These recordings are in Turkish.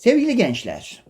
Sevgili gençler,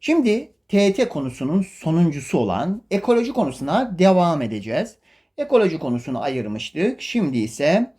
şimdi TET konusunun sonuncusu olan ekoloji konusuna devam edeceğiz. Ekoloji konusunu ayırmıştık. Şimdi ise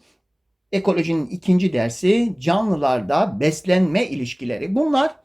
ekolojinin ikinci dersi canlılarda beslenme ilişkileri. Bunlar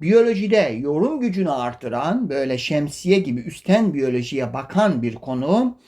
biyolojide yorum gücünü artıran böyle şemsiye gibi üstten biyolojiye bakan bir konu.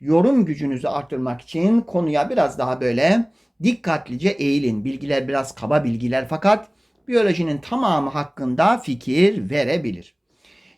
Yorum gücünüzü arttırmak için konuya biraz daha böyle dikkatlice eğilin. Bilgiler biraz kaba bilgiler fakat biyolojinin tamamı hakkında fikir verebilir.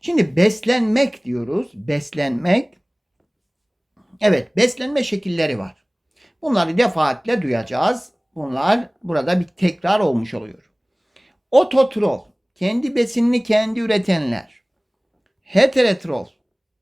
Şimdi beslenmek diyoruz. Beslenmek. Evet, beslenme şekilleri var. Bunları defaatle duyacağız. Bunlar burada bir tekrar olmuş oluyor. Ototrof, kendi besinini kendi üretenler. Heterotrof,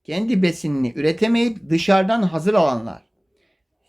kendi besinini üretemeyip dışarıdan hazır alanlar.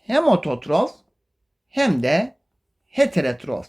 Hem ototrof hem de heterotrof.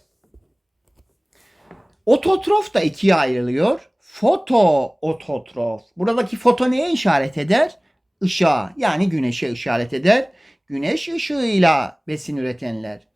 Ototrof da ikiye ayrılıyor. Foto ototrof. Buradaki foto neye işaret eder? Işığa yani güneşe işaret eder. Güneş ışığıyla besin üretenler.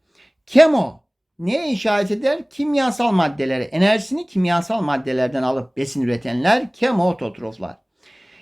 Kemo neye işaret eder? Kimyasal maddeleri, enerjisini kimyasal maddelerden alıp besin üretenler kemoototroflar.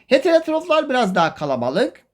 Heterotroflar biraz daha kalabalık.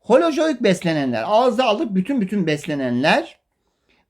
Holozoik beslenenler, ağza alıp bütün bütün beslenenler.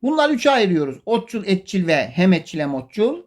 Bunları üçe ayırıyoruz. Otçul, etçil ve hem etçil hem otçul.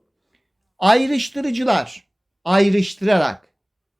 Ayrıştırıcılar ayrıştırarak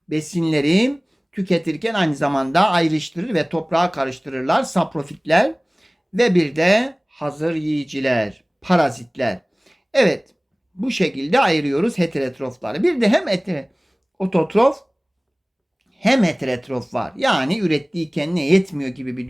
besinleri tüketirken aynı zamanda ayrıştırır ve toprağa karıştırırlar. Saprofitler ve bir de hazır yiyiciler, parazitler. Evet bu şekilde ayırıyoruz heterotrofları. Bir de hem heter ototrof hem heterotrof var. Yani ürettiği kendine yetmiyor gibi bir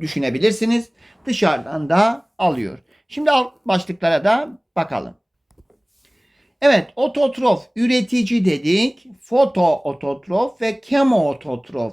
düşünebilirsiniz. Dışarıdan da alıyor. Şimdi alt başlıklara da bakalım. Evet ototrof üretici dedik. Foto ototrof ve kemo ototrof.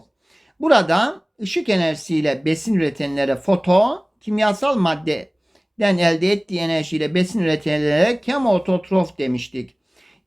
Burada ışık enerjisiyle besin üretenlere foto, kimyasal maddeden elde ettiği enerjiyle besin üretenlere kemo ototrof demiştik.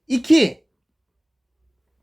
İki,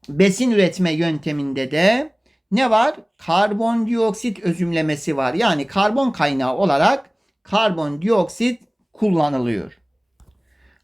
besin üretme yönteminde de ne var? Karbondioksit özümlemesi var. Yani karbon kaynağı olarak karbondioksit kullanılıyor.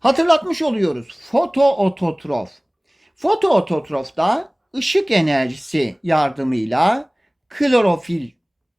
Hatırlatmış oluyoruz. Fotoototrof. Fotoototrofta ışık enerjisi yardımıyla klorofil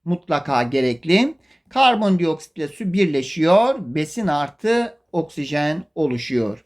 mutlaka gerekli. Karbondioksitle su birleşiyor. Besin artı oksijen oluşuyor.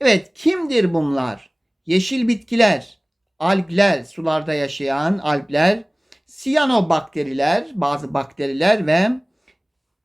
Evet kimdir bunlar? Yeşil bitkiler, algler, sularda yaşayan algler, siyanobakteriler, bazı bakteriler ve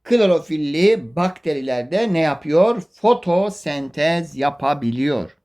klorofilli bakterilerde ne yapıyor? Fotosentez yapabiliyor.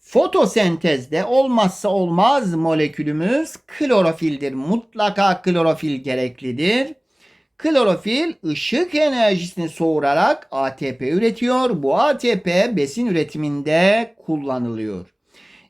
Fotosentezde olmazsa olmaz molekülümüz klorofildir. Mutlaka klorofil gereklidir. Klorofil ışık enerjisini soğurarak ATP üretiyor. Bu ATP besin üretiminde kullanılıyor.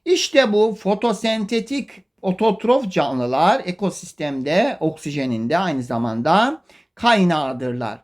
İşte bu fotosentetik ototrof canlılar ekosistemde oksijenin de aynı zamanda kaynağıdırlar.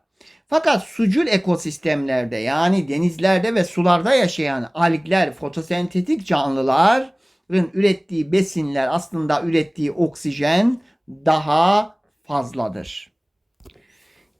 Fakat sucul ekosistemlerde yani denizlerde ve sularda yaşayan algler, fotosentetik canlıların ürettiği besinler aslında ürettiği oksijen daha fazladır.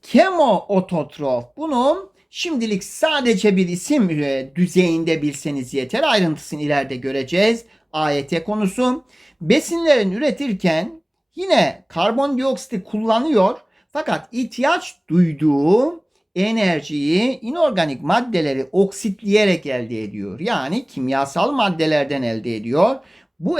Kemoototrof bunun şimdilik sadece bir isim e, düzeyinde bilseniz yeter. Ayrıntısını ileride göreceğiz. AYT konusu. Besinlerin üretirken yine karbondioksit kullanıyor fakat ihtiyaç duyduğu enerjiyi inorganik maddeleri oksitleyerek elde ediyor. Yani kimyasal maddelerden elde ediyor. Bu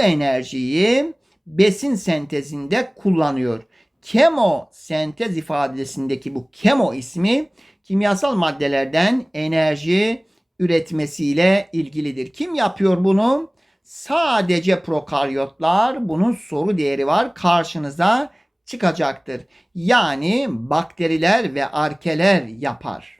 enerjiyi besin sentezinde kullanıyor. Kemo sentez ifadesindeki bu kemo ismi kimyasal maddelerden enerji üretmesiyle ilgilidir. Kim yapıyor bunu? Sadece prokaryotlar. Bunun soru değeri var. Karşınıza çıkacaktır. Yani bakteriler ve arkeler yapar.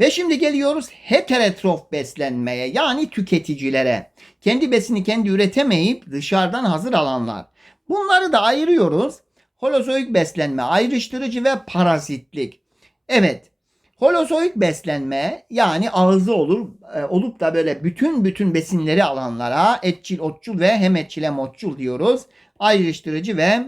Ve şimdi geliyoruz heterotrof beslenmeye yani tüketicilere. Kendi besini kendi üretemeyip dışarıdan hazır alanlar. Bunları da ayırıyoruz. Holozoik beslenme, ayrıştırıcı ve parazitlik. Evet, holozoik beslenme yani ağzı olur e, olup da böyle bütün bütün besinleri alanlara etçil, otçul ve hem etçil hem otçul diyoruz ayrıştırıcı ve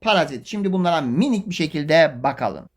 parazit. Şimdi bunlara minik bir şekilde bakalım.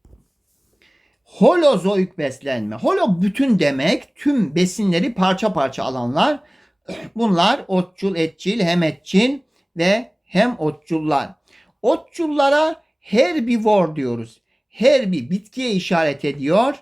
Holozoik beslenme. Holo bütün demek tüm besinleri parça parça alanlar. Bunlar otçul, etçil, hem etçil ve hem otçullar. Otçullara herbivor diyoruz. Her bir bitkiye işaret ediyor.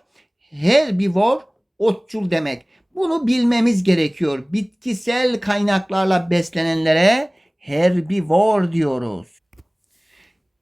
Herbivor otçul demek. Bunu bilmemiz gerekiyor. Bitkisel kaynaklarla beslenenlere herbivor diyoruz.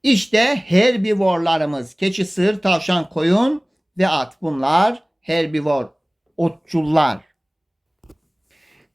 İşte herbivorlarımız keçi, sığır, tavşan, koyun ve at. Bunlar herbivor, otçullar.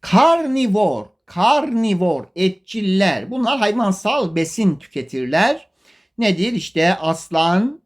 Karnivor, karnivor, etçiller. Bunlar hayvansal besin tüketirler. Nedir? İşte aslan,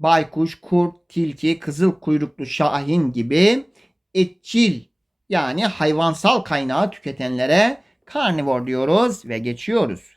baykuş, kurt, tilki, kızıl kuyruklu şahin gibi etçil yani hayvansal kaynağı tüketenlere karnivor diyoruz ve geçiyoruz.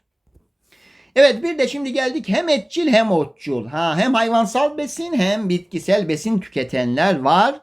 Evet bir de şimdi geldik hem etçil hem otçul. Ha, hem hayvansal besin hem bitkisel besin tüketenler var.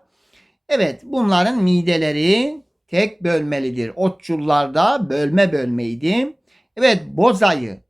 Evet bunların mideleri tek bölmelidir. Otçullarda bölme bölmeydi. Evet bozayı.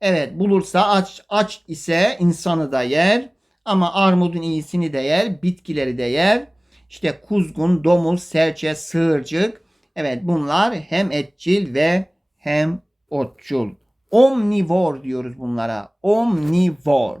Evet bulursa aç, aç ise insanı da yer. Ama armudun iyisini de yer, bitkileri de yer. İşte kuzgun, domuz, serçe, sığırcık. Evet bunlar hem etçil ve hem otçul. Omnivor diyoruz bunlara. Omnivor.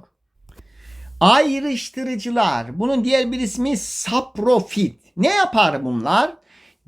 Ayrıştırıcılar. Bunun diğer bir ismi saprofit. Ne yapar bunlar?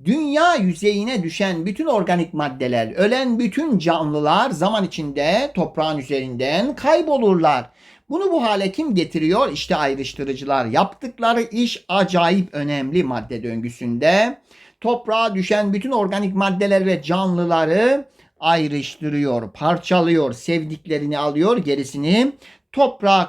Dünya yüzeyine düşen bütün organik maddeler, ölen bütün canlılar zaman içinde toprağın üzerinden kaybolurlar. Bunu bu hale kim getiriyor? İşte ayrıştırıcılar. Yaptıkları iş acayip önemli madde döngüsünde. Toprağa düşen bütün organik maddeler ve canlıları ayrıştırıyor, parçalıyor, sevdiklerini alıyor, gerisini toprağa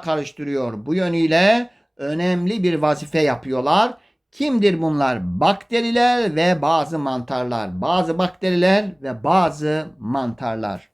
karıştırıyor. Bu yönüyle önemli bir vazife yapıyorlar. Kimdir bunlar? Bakteriler ve bazı mantarlar. Bazı bakteriler ve bazı mantarlar.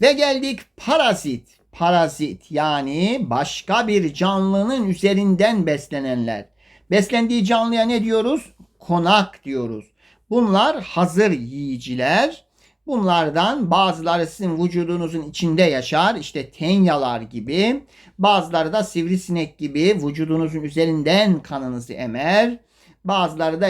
Ve geldik parazit. Parazit yani başka bir canlının üzerinden beslenenler. Beslendiği canlıya ne diyoruz? Konak diyoruz. Bunlar hazır yiyiciler. Bunlardan bazıları sizin vücudunuzun içinde yaşar. İşte tenyalar gibi. Bazıları da sivrisinek gibi vücudunuzun üzerinden kanınızı emer. Bazıları da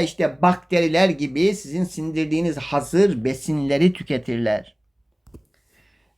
işte bakteriler gibi sizin sindirdiğiniz hazır besinleri tüketirler.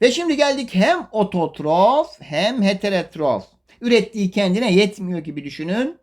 Ve şimdi geldik hem ototrof hem heterotrof. Ürettiği kendine yetmiyor gibi düşünün.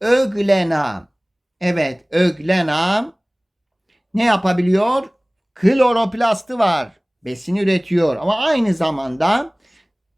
Öglena. Evet, öglena ne yapabiliyor? Kloroplastı var. Besin üretiyor ama aynı zamanda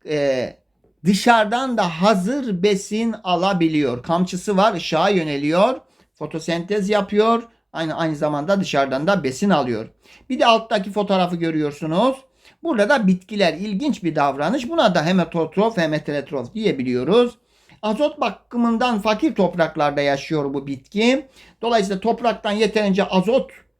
e, dışarıdan da hazır besin alabiliyor. Kamçısı var, ışığa yöneliyor. Fotosentez yapıyor. Aynı aynı zamanda dışarıdan da besin alıyor. Bir de alttaki fotoğrafı görüyorsunuz. Burada da bitkiler ilginç bir davranış. Buna da hem heterotrof hem heterotrof diyebiliyoruz. Azot bakımından fakir topraklarda yaşıyor bu bitki. Dolayısıyla topraktan yeterince azot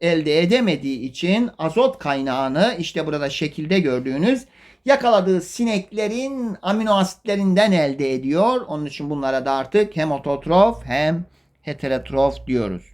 elde edemediği için azot kaynağını işte burada şekilde gördüğünüz yakaladığı sineklerin amino asitlerinden elde ediyor. Onun için bunlara da artık hem ototrof hem heterotrof diyoruz.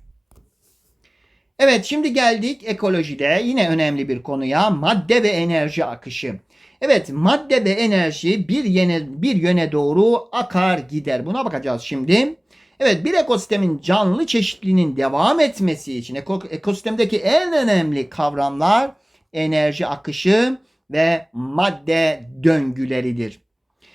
Evet şimdi geldik ekolojide yine önemli bir konuya madde ve enerji akışı. Evet madde ve enerji bir yöne, bir yöne doğru akar gider. Buna bakacağız şimdi. Evet bir ekosistemin canlı çeşitliliğinin devam etmesi için eko, ekosistemdeki en önemli kavramlar enerji akışı ve madde döngüleridir.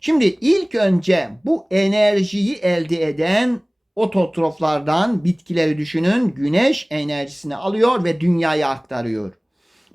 Şimdi ilk önce bu enerjiyi elde eden ototroflardan bitkileri düşünün güneş enerjisini alıyor ve dünyaya aktarıyor.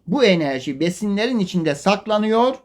Bu enerji besinlerin içinde saklanıyor.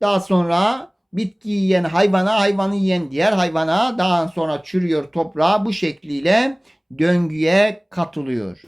Daha sonra bitki yiyen hayvana, hayvanı yiyen diğer hayvana daha sonra çürüyor toprağa bu şekliyle döngüye katılıyor.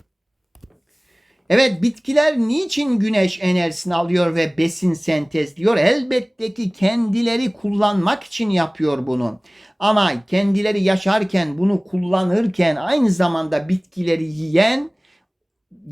Evet bitkiler niçin güneş enerjisini alıyor ve besin sentezliyor? Elbette ki kendileri kullanmak için yapıyor bunu. Ama kendileri yaşarken bunu kullanırken aynı zamanda bitkileri yiyen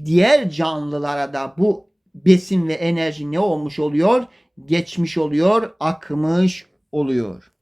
diğer canlılara da bu besin ve enerji ne olmuş oluyor? Geçmiş oluyor, akmış oluyor.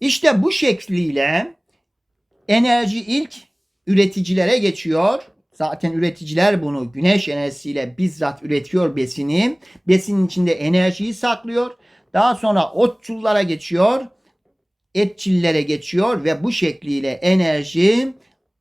İşte bu şekliyle enerji ilk üreticilere geçiyor. Zaten üreticiler bunu güneş enerjisiyle bizzat üretiyor besini. Besinin içinde enerjiyi saklıyor. Daha sonra otçullara geçiyor. etçillere geçiyor ve bu şekliyle enerji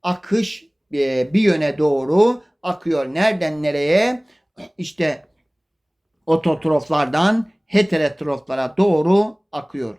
akış e, bir yöne doğru akıyor. Nereden nereye? İşte ototroflardan heterotroflara doğru akıyor.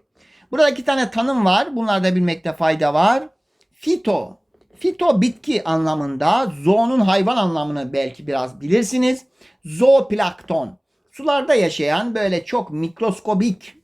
Burada iki tane tanım var. Bunları da bilmekte fayda var. Fito. Fito bitki anlamında. Zoonun hayvan anlamını belki biraz bilirsiniz. Zooplankton. Sularda yaşayan böyle çok mikroskobik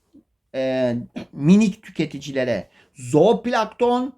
e, minik tüketicilere zooplankton,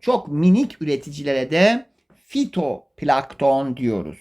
çok minik üreticilere de fitoplankton diyoruz.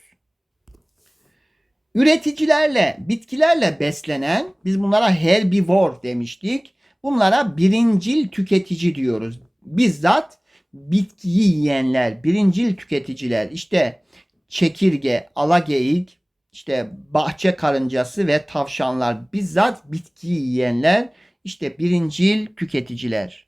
Üreticilerle, bitkilerle beslenen, biz bunlara herbivor demiştik. Bunlara birincil tüketici diyoruz. Bizzat bitkiyi yiyenler, birincil tüketiciler. İşte çekirge, alageyik, işte bahçe karıncası ve tavşanlar bizzat bitkiyi yiyenler işte birincil tüketiciler.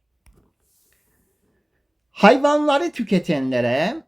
Hayvanları tüketenlere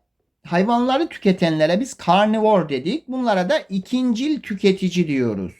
hayvanları tüketenlere biz karnivor dedik. Bunlara da ikincil tüketici diyoruz.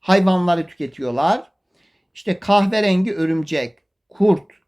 Hayvanları tüketiyorlar. İşte kahverengi örümcek, kurt,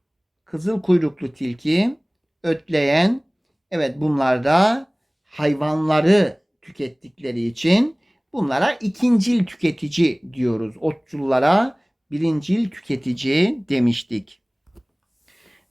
kızıl kuyruklu tilki, ötleyen evet bunlar da hayvanları tükettikleri için bunlara ikincil tüketici diyoruz. Otçullara birincil tüketici demiştik.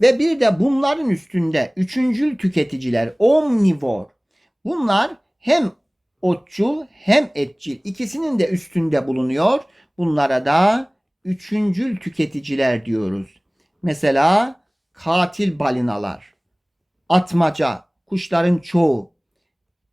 Ve bir de bunların üstünde üçüncül tüketiciler omnivor. Bunlar hem otçul hem etçil ikisinin de üstünde bulunuyor. Bunlara da üçüncül tüketiciler diyoruz. Mesela katil balinalar, atmaca, kuşların çoğu,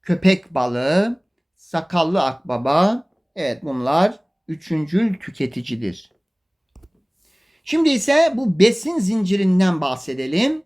köpek balığı, sakallı akbaba. Evet bunlar üçüncül tüketicidir. Şimdi ise bu besin zincirinden bahsedelim.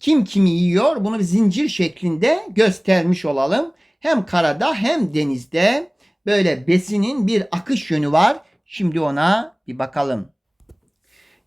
Kim kimi yiyor bunu zincir şeklinde göstermiş olalım. Hem karada hem denizde böyle besinin bir akış yönü var. Şimdi ona bir bakalım.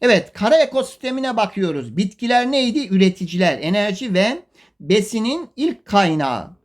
Evet kara ekosistemine bakıyoruz. Bitkiler neydi? Üreticiler, enerji ve besinin ilk kaynağı.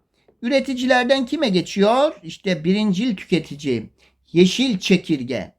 Üreticilerden kime geçiyor? İşte birincil tüketici. Yeşil çekirge.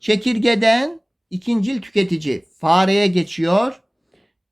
Çekirgeden ikincil tüketici fareye geçiyor.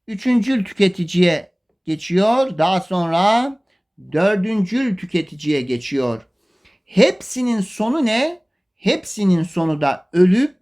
Üçüncül tüketiciye geçiyor. Daha sonra dördüncül tüketiciye geçiyor. Hepsinin sonu ne? Hepsinin sonu da ölüp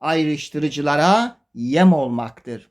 ayrıştırıcılara yem olmaktır.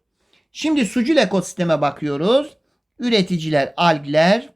Şimdi sucul ekosisteme bakıyoruz. Üreticiler, algler.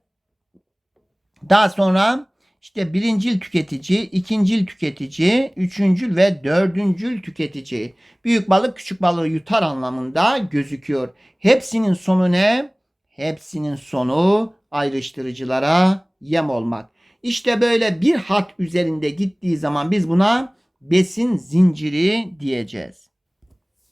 Daha sonra işte birincil tüketici, ikincil tüketici, üçüncül ve dördüncül tüketici. Büyük balık küçük balığı yutar anlamında gözüküyor. Hepsinin sonu ne? Hepsinin sonu ayrıştırıcılara yem olmak. İşte böyle bir hat üzerinde gittiği zaman biz buna besin zinciri diyeceğiz.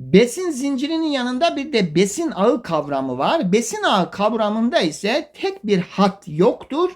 Besin zincirinin yanında bir de besin ağı kavramı var. Besin ağı kavramında ise tek bir hat yoktur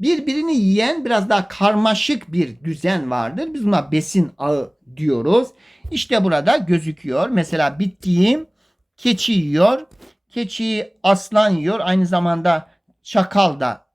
birbirini yiyen biraz daha karmaşık bir düzen vardır. Biz buna besin ağı diyoruz. İşte burada gözüküyor. Mesela bitkiyi keçi yiyor. Keçiyi aslan yiyor. Aynı zamanda çakal da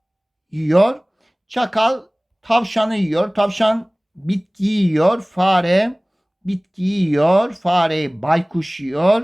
yiyor. Çakal tavşanı yiyor. Tavşan bitkiyi yiyor. Fare bitkiyi yiyor. Fareyi baykuş yiyor.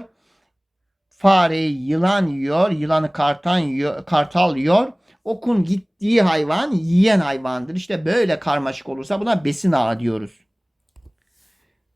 Fareyi yılan yiyor. Yılanı kartan yiyor, kartal yiyor okun gittiği hayvan yiyen hayvandır. İşte böyle karmaşık olursa buna besin ağı diyoruz.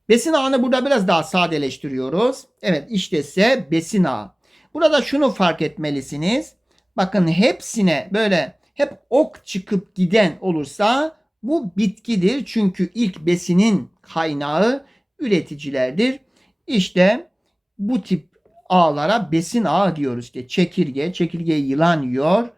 Besin ağını burada biraz daha sadeleştiriyoruz. Evet işte ise besin ağı. Burada şunu fark etmelisiniz. Bakın hepsine böyle hep ok çıkıp giden olursa bu bitkidir. Çünkü ilk besinin kaynağı üreticilerdir. İşte bu tip ağlara besin ağı diyoruz. İşte çekirge, çekirge yılan yiyor.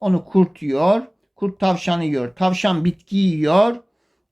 Onu kurt yiyor. Kurt tavşanı yiyor. Tavşan bitki yiyor.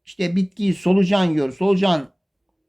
İşte bitkiyi solucan yiyor. Solucan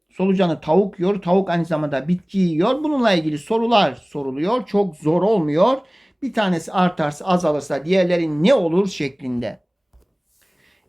solucanı tavuk yiyor. Tavuk aynı zamanda bitki yiyor. Bununla ilgili sorular soruluyor. Çok zor olmuyor. Bir tanesi artarsa azalırsa diğerleri ne olur şeklinde.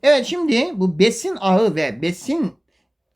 Evet şimdi bu besin ağı ve besin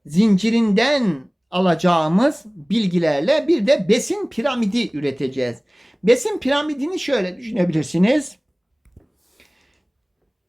zincirinden alacağımız bilgilerle bir de besin piramidi üreteceğiz. Besin piramidini şöyle düşünebilirsiniz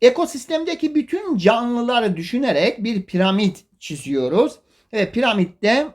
ekosistemdeki bütün canlıları düşünerek bir piramit çiziyoruz. Ve piramitte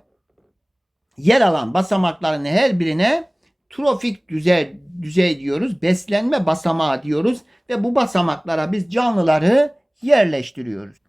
yer alan basamakların her birine trofik düzey, düzey diyoruz. Beslenme basamağı diyoruz ve bu basamaklara biz canlıları yerleştiriyoruz.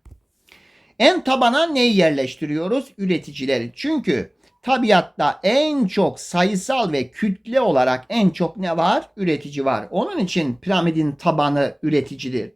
En tabana neyi yerleştiriyoruz? Üreticileri. Çünkü tabiatta en çok sayısal ve kütle olarak en çok ne var? Üretici var. Onun için piramidin tabanı üreticidir.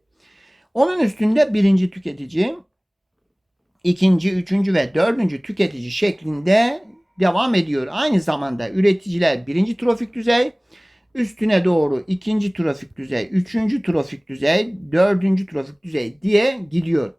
Onun üstünde birinci tüketici, ikinci, üçüncü ve dördüncü tüketici şeklinde devam ediyor. Aynı zamanda üreticiler birinci trofik düzey, üstüne doğru ikinci trofik düzey, üçüncü trofik düzey, dördüncü trofik düzey diye gidiyor.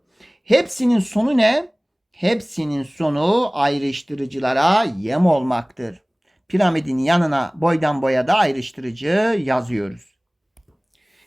Hepsinin sonu ne? Hepsinin sonu ayrıştırıcılara yem olmaktır. Piramidin yanına boydan boya da ayrıştırıcı yazıyoruz.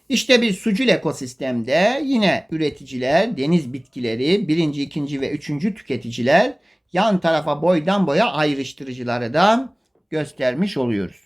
İşte bir sucul ekosistemde yine üreticiler, deniz bitkileri, birinci, ikinci ve üçüncü tüketiciler yan tarafa boydan boya ayrıştırıcıları da göstermiş oluyoruz.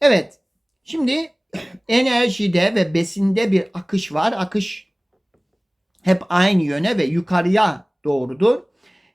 Evet, şimdi enerjide ve besinde bir akış var. Akış hep aynı yöne ve yukarıya doğrudur.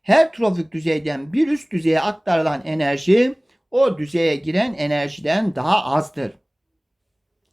Her trofik düzeyden bir üst düzeye aktarılan enerji o düzeye giren enerjiden daha azdır.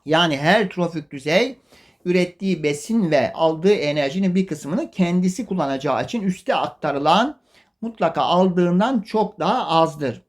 Yani her trofik düzey ürettiği besin ve aldığı enerjinin bir kısmını kendisi kullanacağı için üste aktarılan mutlaka aldığından çok daha azdır.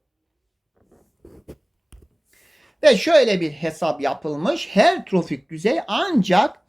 Ve şöyle bir hesap yapılmış. Her trofik düzey ancak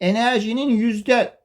enerjinin yüzde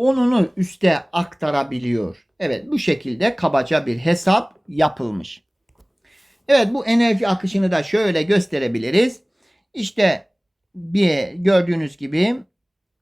onunu üste aktarabiliyor. Evet bu şekilde kabaca bir hesap yapılmış. Evet bu enerji akışını da şöyle gösterebiliriz. İşte bir gördüğünüz gibi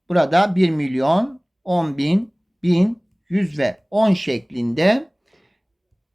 burada 1 milyon, 10 bin, 1000, 100 ve 10 şeklinde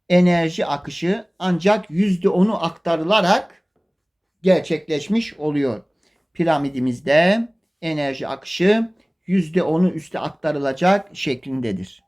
enerji akışı ancak %10'u aktarılarak gerçekleşmiş oluyor. Piramidimizde enerji akışı %10'u üste aktarılacak şeklindedir.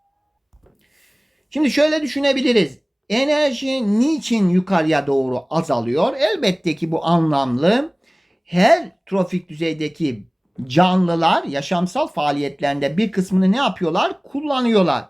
Şimdi şöyle düşünebiliriz. Enerji niçin yukarıya doğru azalıyor? Elbette ki bu anlamlı. Her trofik düzeydeki canlılar yaşamsal faaliyetlerinde bir kısmını ne yapıyorlar? Kullanıyorlar.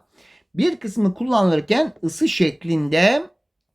Bir kısmı kullanılırken ısı şeklinde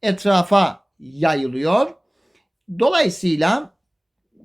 etrafa yayılıyor. Dolayısıyla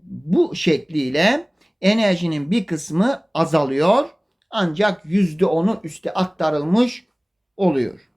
bu şekliyle enerjinin bir kısmı azalıyor. Ancak %10'u üste aktarılmış oluyor.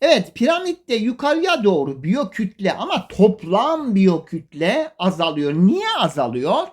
Evet piramitte yukarıya doğru biyokütle ama toplam biyokütle azalıyor. Niye azalıyor?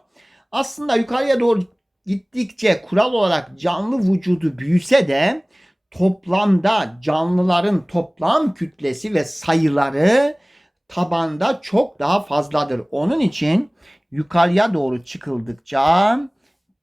Aslında yukarıya doğru gittikçe kural olarak canlı vücudu büyüse de toplamda canlıların toplam kütlesi ve sayıları tabanda çok daha fazladır. Onun için yukarıya doğru çıkıldıkça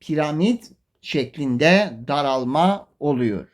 piramit şeklinde daralma oluyor.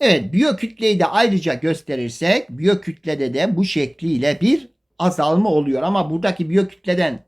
Evet biyokütleyi de ayrıca gösterirsek biyokütlede de bu şekliyle bir azalma oluyor. Ama buradaki biyokütleden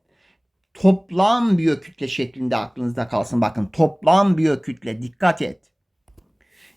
toplam biyokütle şeklinde aklınızda kalsın. Bakın toplam biyokütle dikkat et.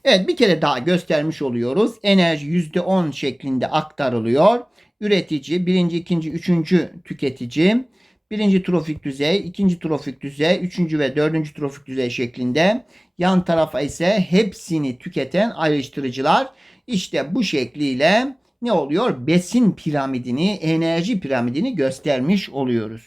Evet bir kere daha göstermiş oluyoruz. Enerji %10 şeklinde aktarılıyor. Üretici, birinci, ikinci, üçüncü tüketici, birinci trofik düzey, ikinci trofik düzey, üçüncü ve dördüncü trofik düzey şeklinde. Yan tarafa ise hepsini tüketen ayrıştırıcılar. İşte bu şekliyle ne oluyor? Besin piramidini, enerji piramidini göstermiş oluyoruz.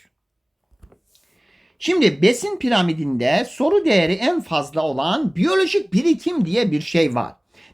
Şimdi besin piramidinde soru değeri en fazla olan biyolojik birikim diye bir şey var.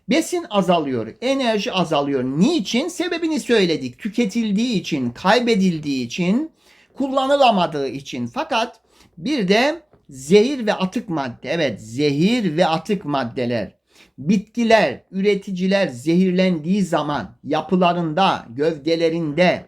Besin azalıyor, enerji azalıyor. Niçin? Sebebini söyledik. Tüketildiği için, kaybedildiği için, kullanılamadığı için. Fakat bir de zehir ve atık madde. Evet, zehir ve atık maddeler. Bitkiler, üreticiler zehirlendiği zaman yapılarında, gövdelerinde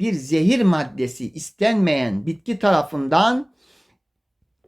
bir zehir maddesi istenmeyen bitki tarafından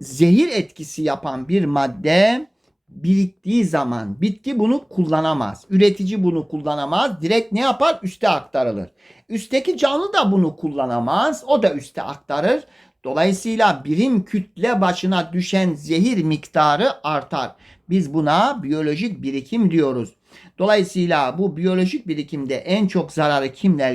zehir etkisi yapan bir madde biriktiği zaman bitki bunu kullanamaz. Üretici bunu kullanamaz. Direkt ne yapar? Üste aktarılır. Üstteki canlı da bunu kullanamaz. O da üste aktarır. Dolayısıyla birim kütle başına düşen zehir miktarı artar. Biz buna biyolojik birikim diyoruz. Dolayısıyla bu biyolojik birikimde en çok zararı kimler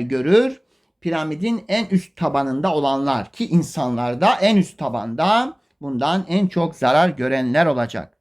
görür? Piramidin en üst tabanında olanlar ki insanlarda en üst tabanda bundan en çok zarar görenler olacak.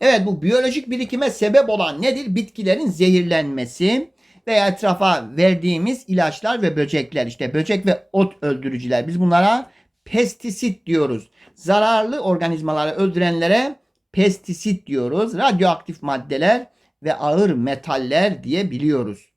Evet bu biyolojik birikime sebep olan nedir? Bitkilerin zehirlenmesi veya etrafa verdiğimiz ilaçlar ve böcekler işte böcek ve ot öldürücüler. Biz bunlara pestisit diyoruz. Zararlı organizmaları öldürenlere pestisit diyoruz. Radyoaktif maddeler ve ağır metaller diye biliyoruz.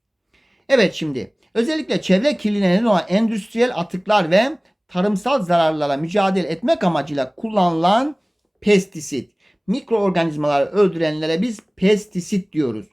Evet şimdi özellikle çevre kirliliğine olan endüstriyel atıklar ve tarımsal zararlara mücadele etmek amacıyla kullanılan pestisit. Mikroorganizmaları öldürenlere biz pestisit diyoruz.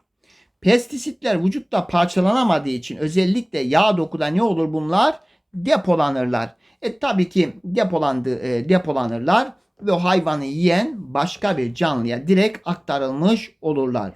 Pestisitler vücutta parçalanamadığı için özellikle yağ dokuda ne olur bunlar? Depolanırlar. E tabii ki depolandı, e, depolanırlar ve o hayvanı yiyen başka bir canlıya direkt aktarılmış olurlar.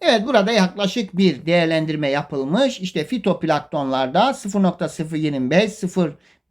Evet burada yaklaşık bir değerlendirme yapılmış. İşte fitoplanktonlarda 0.025,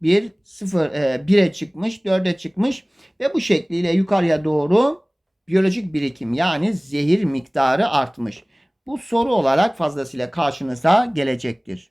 0.1, 0, e, 1'e çıkmış, 4'e çıkmış ve bu şekliyle yukarıya doğru biyolojik birikim yani zehir miktarı artmış. Bu soru olarak fazlasıyla karşınıza gelecektir.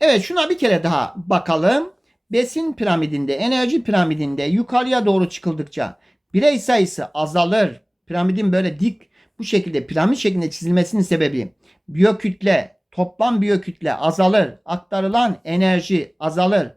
Evet şuna bir kere daha bakalım. Besin piramidinde, enerji piramidinde yukarıya doğru çıkıldıkça birey sayısı azalır. Piramidin böyle dik bu şekilde piramit şeklinde çizilmesinin sebebi biyokütle, toplam biyokütle azalır. Aktarılan enerji azalır.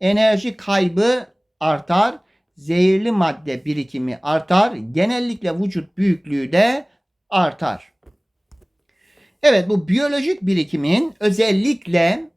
Enerji kaybı artar. Zehirli madde birikimi artar. Genellikle vücut büyüklüğü de artar. Evet bu biyolojik birikimin özellikle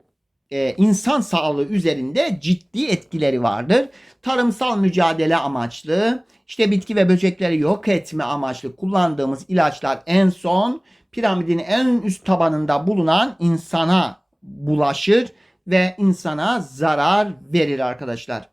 e, insan sağlığı üzerinde ciddi etkileri vardır. Tarımsal mücadele amaçlı, işte bitki ve böcekleri yok etme amaçlı kullandığımız ilaçlar en son piramidin en üst tabanında bulunan insana bulaşır ve insana zarar verir arkadaşlar.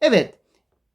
Evet,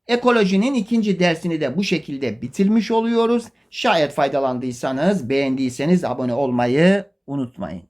ekolojinin ikinci dersini de bu şekilde bitirmiş oluyoruz. Şayet faydalandıysanız, beğendiyseniz abone olmayı unutmayın.